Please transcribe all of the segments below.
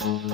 Thank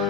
you.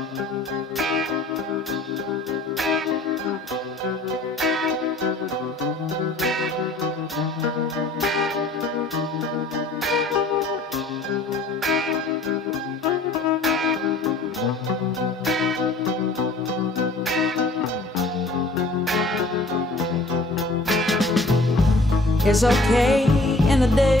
It's okay in the day.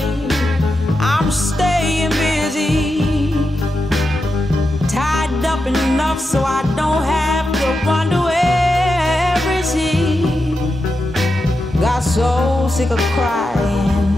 I'm staying busy. Tied up enough so I don't have to wonder where is he. Got so sick of crying.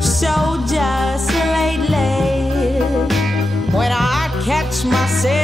So just lately. When I catch myself,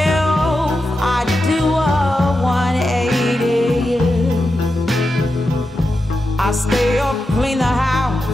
I stay up, clean the house.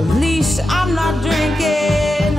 At least I'm not drinking.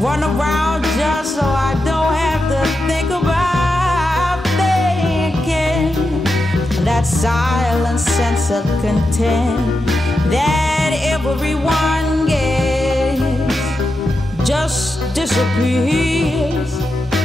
Run around just so I don't have to think about thinking. That silent sense of content that everyone gets just disappears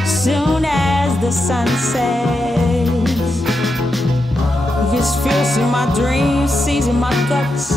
soon as the sun sets. My dreams, seizing my guts.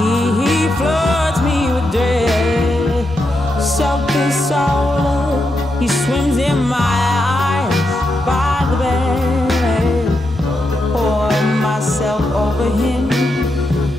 He, he floods me with dread. Soaking soul, he swims in my eyes by the bed. Pour myself over him,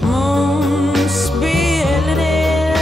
moon spilling in,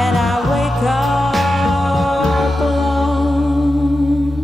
and I wake up alone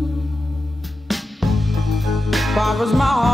borrows my heart.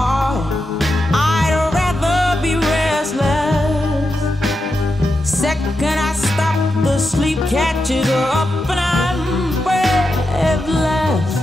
Second I stop, the sleep catches up and I'm breathless.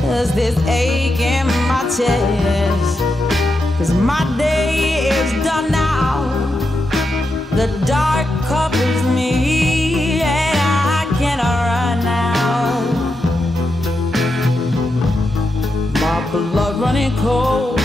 There's this ache in my chest. Cause my day is done now. The dark covers me and I cannot run my blood running cold.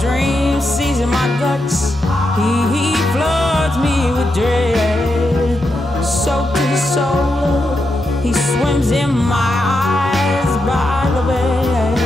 Dreams, seizing my guts. He, he floods me with dread. Soaked to the soul, he swims in my eyes by the bed.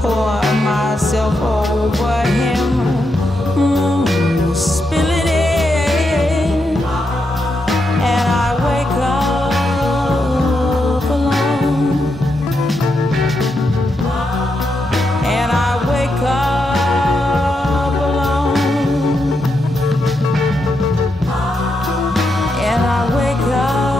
Pour myself over him.